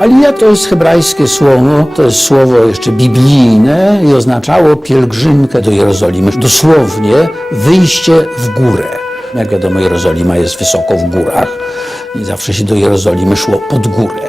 Alija to jest hebrajskie słowo, to jest słowo jeszcze biblijne i oznaczało pielgrzymkę do Jerozolimy. Dosłownie wyjście w górę. Jak wiadomo, Jerozolima jest wysoko w górach i zawsze się do Jerozolimy szło pod górę.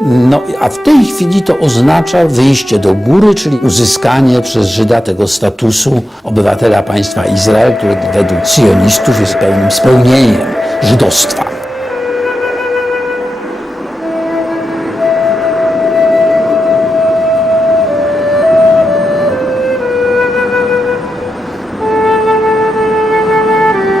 No, a w tej chwili to oznacza wyjście do góry, czyli uzyskanie przez Żyda tego statusu obywatela państwa Izrael, który według sionistów jest pełnym spełnieniem żydostwa.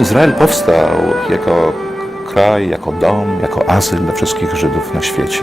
Izrael powstał jako kraj, jako dom, jako azyl dla wszystkich Żydów na świecie.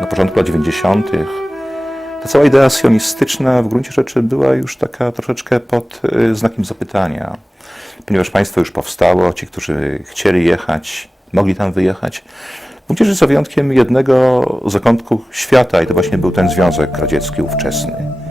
Na początku lat 90. ta cała idea sionistyczna w gruncie rzeczy była już taka troszeczkę pod y, znakiem zapytania, ponieważ państwo już powstało, ci, którzy chcieli jechać, mogli tam wyjechać. W gruncie za wyjątkiem jednego zakątku świata i to właśnie był ten Związek Radziecki ówczesny.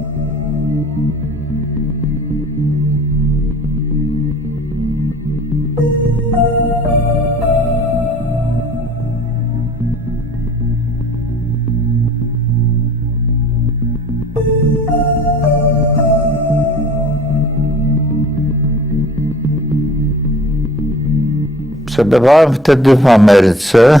Przebywałem wtedy w Ameryce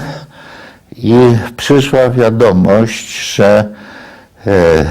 i przyszła wiadomość, że e,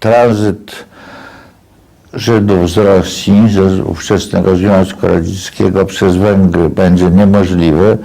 tranzyt Żydów z Rosji, ze ówczesnego Związku Radzieckiego przez Węgry będzie niemożliwy,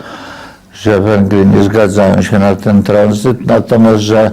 że Węgry nie zgadzają się na ten tranzyt, natomiast że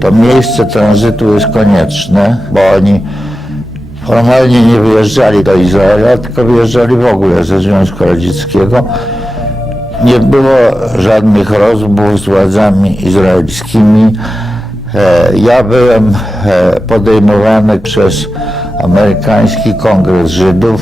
to miejsce tranzytu jest konieczne, bo oni formalnie nie wyjeżdżali do Izraela, tylko wyjeżdżali w ogóle ze Związku Radzieckiego. Nie było żadnych rozmów z władzami izraelskimi. E, Ja byłem e, podejmowany przez amerykański kongres Żydów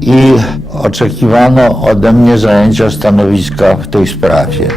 i oczekiwano ode mnie zajęcia stanowiska w tej sprawie.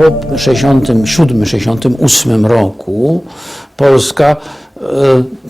Po 67-68 roku Polska e,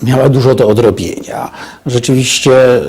miała dużo do odrobienia. Rzeczywiście e,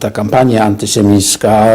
ta kampania antysemicka,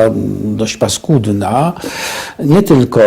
dość paskudna, nie tylko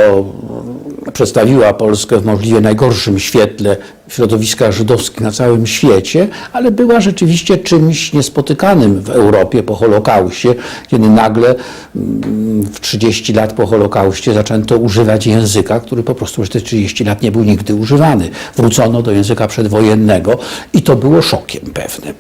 przedstawiła Polskę w możliwie najgorszym świetle w środowiskach żydowskich na całym świecie, ale była rzeczywiście czymś niespotykanym w Europie po Holokauście, kiedy nagle mm, w 30 lat po Holokauście zaczęto używać języka, który po prostu przez te 30 lat nie był nigdy używany. Wrócono do języka przedwojennego i to było szokiem pewnym.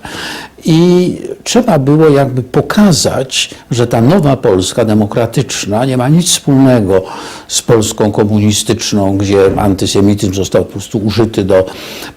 I trzeba było jakby pokazać, że ta nowa Polska demokratyczna nie ma nic wspólnego z Polską komunistyczną, gdzie antysemityzm został po prostu użyty do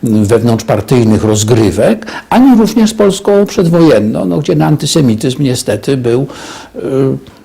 wewnątrzpartyjnych rozgrywek, ani również z Polską przedwojenną, no, gdzie antysemityzm niestety był y,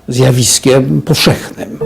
zjawiskiem powszechnym.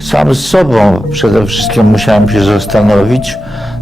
Sam z sobą przede wszystkim musiałem się zastanowić,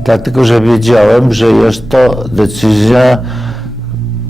dlatego że wiedziałem, że jest to decyzja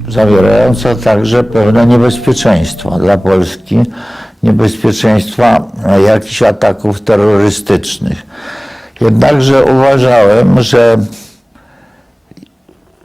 zawierająca także pewne niebezpieczeństwa dla Polski, niebezpieczeństwa jakichś ataków terrorystycznych. Jednakże uważałem, że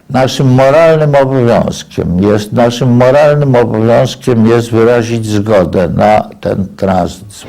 naszym moralnym obowiązkiem jest, naszym moralnym obowiązkiem jest wyrazić zgodę na ten tranzyt.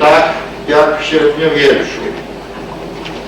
Tak jak w średniowieczu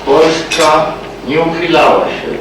Polska nie uchylała się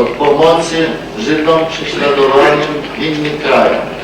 od pomocy Żydom prześladowanym w innych krajach.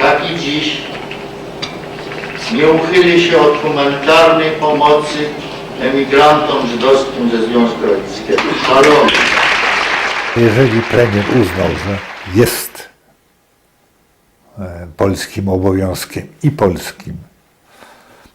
Tak i dziś nie uchyli się od humanitarnej pomocy emigrantom żydowskim ze Związku Radzieckiego. Shalom. Jeżeli premier uznał, że jest e, polskim obowiązkiem i polskim,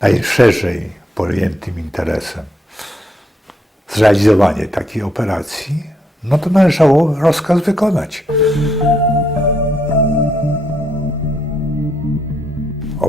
najszerzej pojętym interesem, zrealizowanie takiej operacji, no to należało rozkaz wykonać.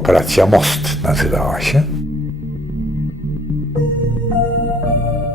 Operacja Most nazywała się.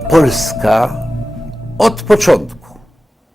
Polska od początku,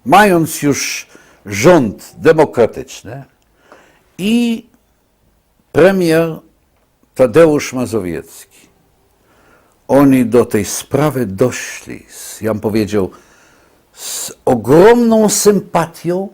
mając już rząd demokratyczny i premier Tadeusz Mazowiecki. Oni do tej sprawy doszli, ja bym powiedział, z ogromną sympatią,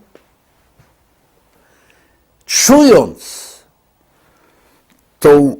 czując tą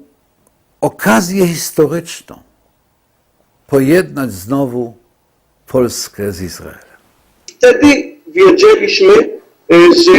okazję historyczną pojednać znowu Polskę z Izraelem. Wtedy wiedzieliśmy, e, że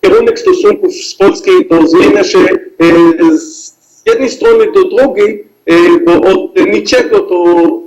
kierunek stosunków z Polskiej zmienia się e, z jednej strony do drugiej, e, bo od niczego to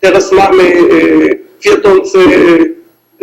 teraz mamy e, wiodące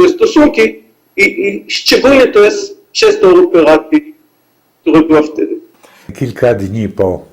e, stosunki i, i szczególnie to jest przez tę operację, która była wtedy. Kilka dni po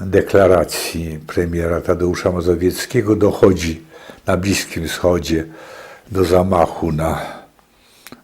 deklaracji premiera Tadeusza Mazowieckiego dochodzi na Bliskim Wschodzie do zamachu na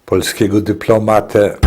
polskiego dyplomatę.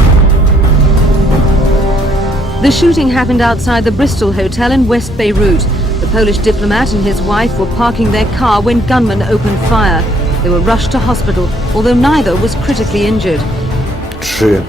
The shooting happened outside the Bristol Hotel in West Beirut. The Polish diplomat and his wife were parking their car when gunmen opened fire. They were rushed to hospital, although neither was critically injured. Czy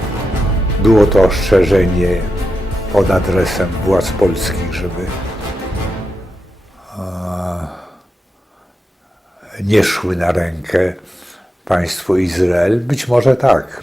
było to ostrzeżenie pod adresem władz polskich, żeby nie szły na rękę państwu Izrael? Być może tak.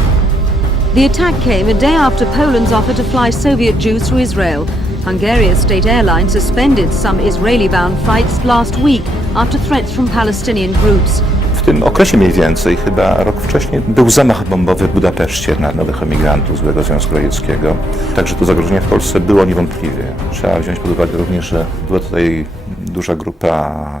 The attack came a day after Poland's offer to fly Soviet Jews through Israel. Hungarian state airline suspended some Israeli bound flights last week after threats from Palestinian groups. Tym okresie mniej więcej, chyba rok wcześniej, był zamach bombowy w Budapeszcie na nowych emigrantów z byłego Związku Radzieckiego. Także to zagrożenie w Polsce było niewątpliwie. Trzeba wziąć pod uwagę również, że była tutaj duża grupa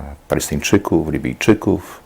Palestyńczyków, Libijczyków,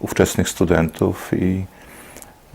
ówczesnych studentów i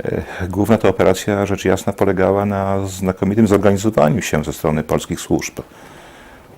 e, główna ta operacja, rzecz jasna, polegała na znakomitym zorganizowaniu się ze strony polskich służb.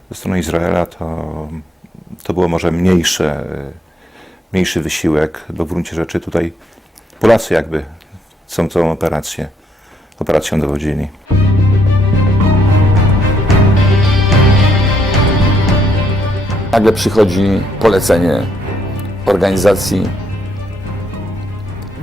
Ze strony Izraela to, to było może mniejsze, e, mniejszy wysiłek, bo w gruncie rzeczy tutaj Polacy jakby są tą operację, operacją dowodzili. Nagle przychodzi polecenie organizacji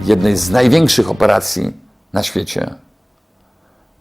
jednej z największych operacji na świecie.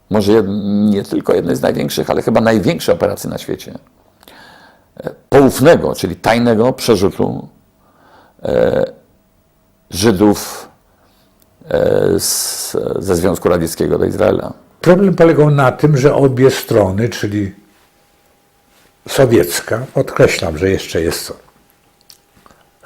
Może nie tylko jednej z największych, ale chyba największej operacji na świecie. E, Poufnego, czyli tajnego przerzutu Żydów e, z, ze Związku Radzieckiego do Izraela. Problem polegał na tym, że obie strony, czyli sowiecka, podkreślam, że jeszcze jest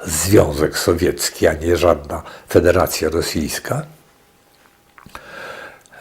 Związek Sowiecki, a nie żadna Federacja Rosyjska,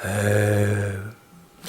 e,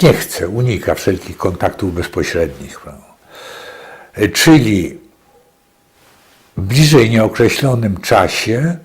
nie chce, unika wszelkich kontaktów bezpośrednich. E, Czyli bliżej nieokreślonym czasie,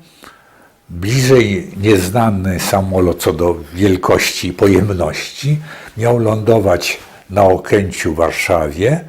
bliżej nieznany samolot co do wielkości i pojemności miał lądować na Okęciu w Warszawie,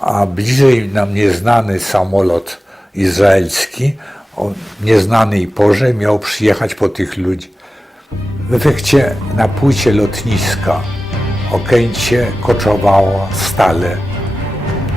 a bliżej nam nieznany samolot izraelski o nieznanej porze miał przyjechać po tych ludzi. W efekcie na płycie lotniska Okęcie koczowała stale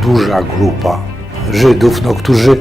duża grupa Żydów, no, którzy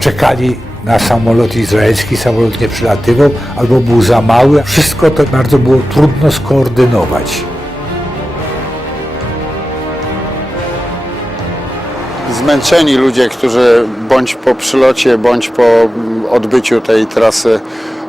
czekali na samolot izraelski, samolot nie przylatywał albo był za mały. Wszystko to bardzo było trudno skoordynować. zmęczeni ludzie, którzy bądź po przylocie, bądź po odbyciu tej trasy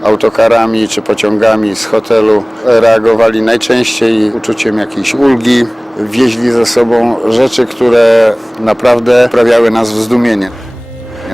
autokarami czy pociągami z hotelu reagowali najczęściej uczuciem jakiejś ulgi, wieźli ze sobą rzeczy, które naprawdę sprawiały nas w zdumienie.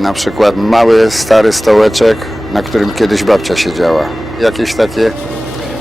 Na przykład mały, stary stołeczek, na którym kiedyś babcia siedziała. Jakieś takie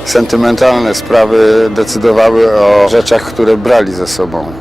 sentymentalne sprawy decydowały o rzeczach, które brali ze sobą.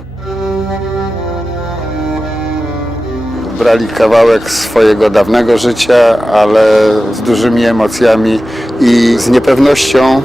brali kawałek swojego dawnego życia, ale z dużymi emocjami i z niepewnością,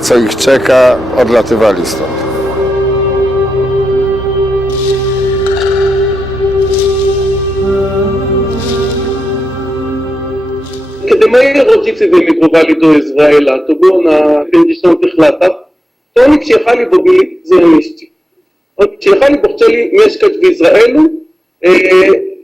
co ich czeka, odlatywali stąd. Moi rodzice wyemigrowali do Izraela, to było na 50 latach, to oni przyjechali, bo byli zioniści. Oni przyjechali, bo chcieli mieszkać w Izraelu e,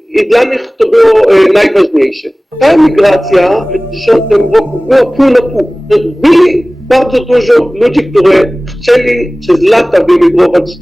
i dla nich to było e, najważniejsze. Ta emigracja w 60 roku była pół na pół. Byli bardzo dużo ludzi, którzy chcieli przez lata wyemigrować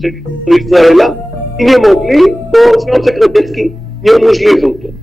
do Izraela i nie mogli, bo Związek Radziecki nie umożliwił to.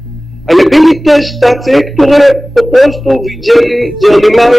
Ale byli też tacy, które po prostu widzieli, że oni mają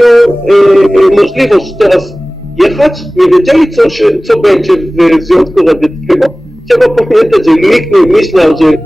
e, możliwość teraz jechać, nie wiedzieli, co, się, co będzie w Związku Radzieckiego. Trzeba pamiętać, że nikt nie myślał, że e,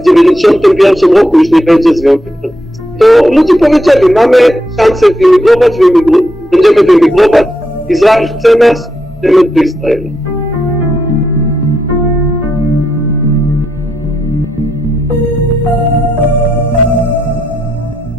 w 1991 roku już nie będzie Związku. To ludzie powiedzieli, mamy szansę wyemigrować, wyemigru- będziemy wyemigrować, Izrael chce nas, idziemy do Izraela.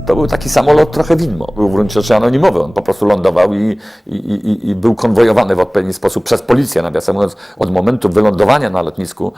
To był taki samolot trochę widmo. Był w gruncie rzeczy anonimowy. On po prostu lądował i, i, i, i był konwojowany w odpowiedni sposób przez policję. Nawiasem mówiąc, od momentu wylądowania na lotnisku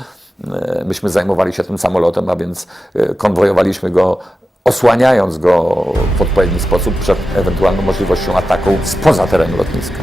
e, myśmy zajmowali się tym samolotem, a więc e, konwojowaliśmy go, osłaniając go w odpowiedni sposób przed ewentualną możliwością ataku spoza terenu lotniska.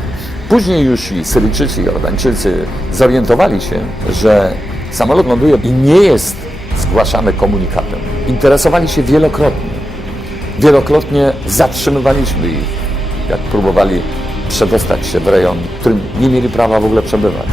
Później już i Syryjczycy, i Jordańczycy zorientowali się, że samolot ląduje i nie jest zgłaszany komunikatem. Interesowali się wielokrotnie. Wielokrotnie zatrzymywaliśmy ich, jak próbowali przedostać się w rejon, w którym nie mieli prawa w ogóle przebywać.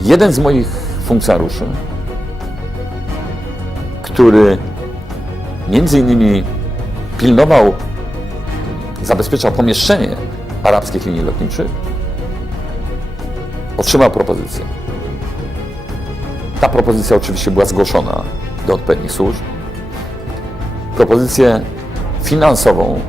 Jeden z moich funkcjonariuszy, który między innymi pilnował, zabezpieczał pomieszczenie arabskich linii lotniczych, otrzymał propozycję. Ta propozycja oczywiście była zgłoszona do odpowiednich służb. Propozycję finansową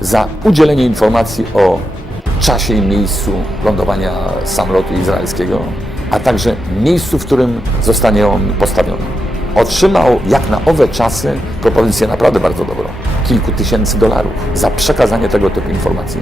za udzielenie informacji o czasie i miejscu lądowania samolotu izraelskiego, a także miejscu, w którym zostanie on postawiony. Otrzymał jak na owe czasy propozycję naprawdę bardzo dobrą. Kilku tysięcy dolarów za przekazanie tego typu informacji.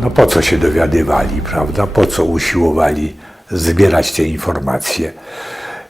No po co się dowiadywali, prawda? Po co usiłowali zbierać te informacje?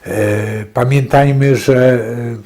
E, Pamiętajmy, że e,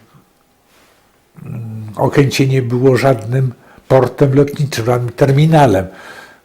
mm, Okęcie nie było żadnym portem lotniczym, żadnym terminalem.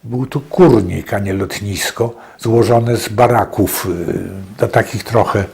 Był to kurnik, a nie lotnisko, złożone z baraków, e, do takich trochę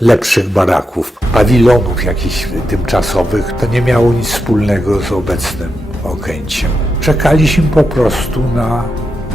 lepszych baraków, pawilonów jakichś tymczasowych. To nie miało nic wspólnego z obecnym Okęciem. Czekaliśmy po prostu na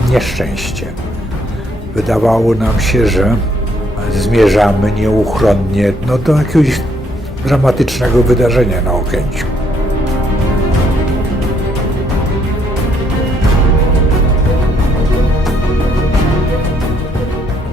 nieszczęście. Wydawało nam się, że zmierzamy nieuchronnie no, do jakiegoś dramatycznego wydarzenia na Okęciu.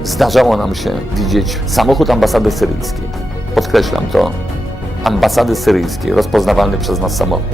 Zdarzało nam się widzieć samochód ambasady syryjskiej. Podkreślam to, ambasady syryjskiej, rozpoznawalny przez nas samochód,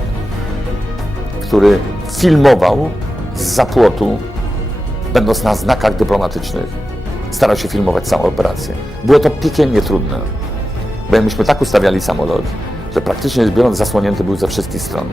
który filmował z zapłotu, będąc na znakach dyplomatycznych, starał się filmować całą operację. Było to piekielnie trudne, bo myśmy tak ustawiali samolot, że praktycznie biorąc zasłonięty był ze wszystkich stron.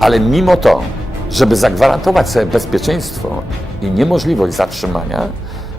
Ale mimo to, żeby zagwarantować sobie bezpieczeństwo i niemożliwość zatrzymania,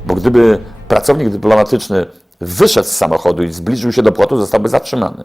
bo gdyby pracownik dyplomatyczny wyszedł z samochodu i zbliżył się do płotu, zostałby zatrzymany.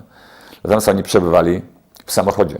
Natomiast oni przebywali w samochodzie.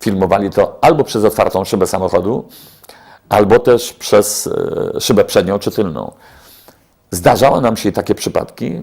Filmowali to albo przez otwartą szybę samochodu, albo też przez e, szybę przednią czy tylną. Zdarzało nam się takie przypadki,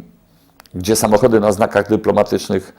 gdzie samochody na znakach dyplomatycznych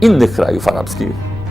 innych krajów arabskich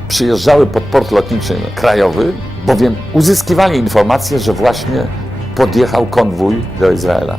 przyjeżdżały pod port lotniczy krajowy, bowiem uzyskiwali informację, że właśnie podjechał konwój do Izraela.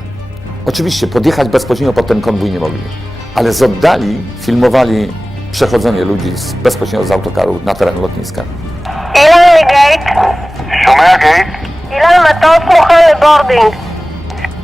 Oczywiście podjechać bezpośrednio pod ten konwój nie mogli, ale z oddali filmowali przechodzenie ludzi z, bezpośrednio z autokaru na teren lotniska. אילן לגייט. שומע גייט? אילן, מטוס מוכן לבורדינג.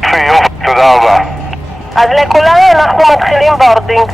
יופי, תודה רבה. אז לכולנו אנחנו מתחילים בורדינג.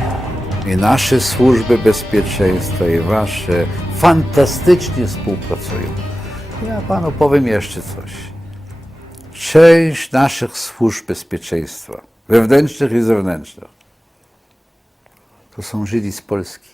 I nasze służby bezpieczeństwa i wasze fantastycznie współpracują. Ja panu powiem jeszcze coś. Część naszych służb bezpieczeństwa, wewnętrznych i zewnętrznych, to są Żydzi z Polski.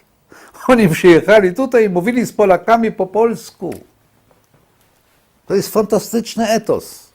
Oni przyjechali tutaj i mówili z Polakami po polsku. To jest fantastyczny etos.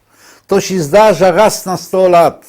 To się zdarza raz na 100 lat.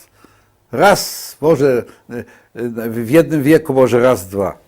Raz, może e, e, w jednym wieku, może raz, dwa.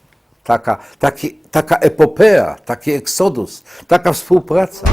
Taka, taki, taka epopea, taki eksodus, taka współpraca.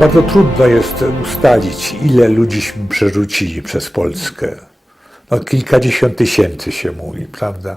Bardzo trudno jest ustalić, ile ludziśmy przerzucili przez Polskę. No, kilkadziesiąt tysięcy się mówi, prawda?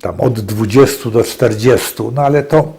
Tam od 20 do 40, no ale to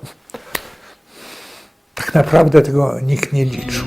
tak naprawdę tego nikt nie liczył.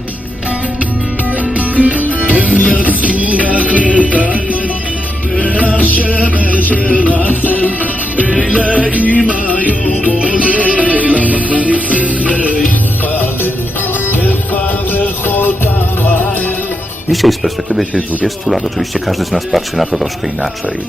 Dzisiaj z perspektywy tych 20 lat oczywiście każdy z nas patrzy na to troszkę inaczej.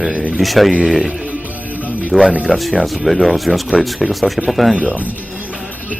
Y, Dzisiaj była emigracja z byłego Związku Radzieckiego stała się potęgą.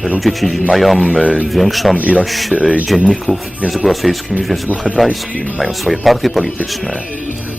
Ludzie ci mają y, większą ilość y, dzienników w języku rosyjskim niż w języku hebrajskim. Mają swoje partie polityczne,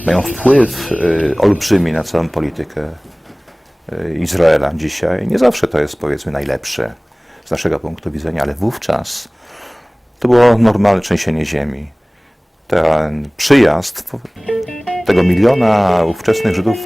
mają wpływ olbrzymi na całą politykę Izraela dzisiaj. Nie zawsze to jest powiedzmy najlepsze z naszego punktu widzenia, ale wówczas to było normalne trzęsienie ziemi. Ten przyjazd tego miliona ówczesnych Żydów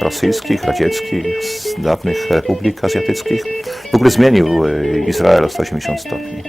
rosyjskich, radzieckich, z dawnych republik azjatyckich w ogóle zmienił y, Izrael o 180 stopni.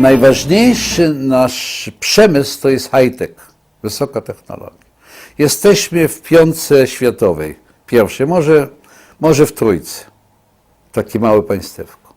Najważniejszy nasz przemysł to jest high-tech, wysoka technologia. Jesteśmy w piątce światowej, pierwszej, może, może w trójce, takie małe państewko.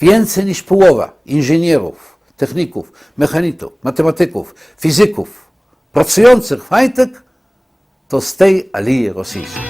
Więcej niż połowa inżynierów, techników, mechaników, matematyków, fizyków pracujących w high-tech to z tej alii rosyjskiej.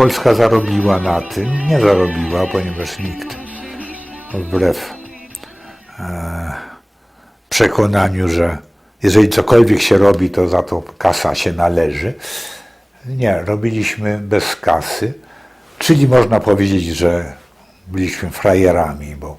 Polska zarobiła na tym? Nie zarobiła, ponieważ nikt, wbrew e, przekonaniu, że jeżeli cokolwiek się robi, to za to kasa się należy. Nie, robiliśmy bez kasy, czyli można powiedzieć, że byliśmy frajerami, bo,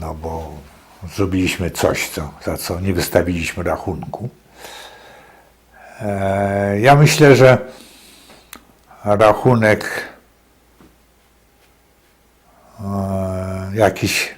no bo zrobiliśmy coś, co, za co nie wystawiliśmy rachunku. E, ja myślę, że rachunek e, jakiś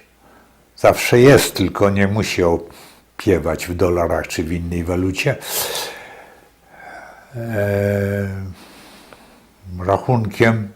zawsze jest, tylko nie musi opiewać w dolarach czy w innej walucie. E, Rachunkiem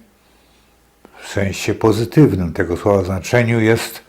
w sensie pozytywnym tego słowa znaczeniu jest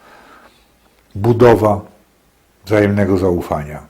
budowa wzajemnego zaufania.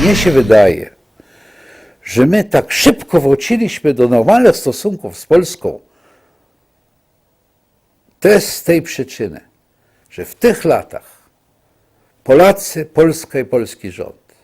Mnie się wydaje, że my tak szybko wróciliśmy do normalnych stosunków z Polską też z tej przyczyny, że w tych latach Polacy, Polska i polski rząd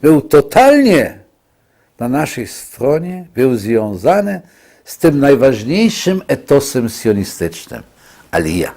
był totalnie na naszej stronie, był związany z tym najważniejszym etosem sionistycznym, Aliyah.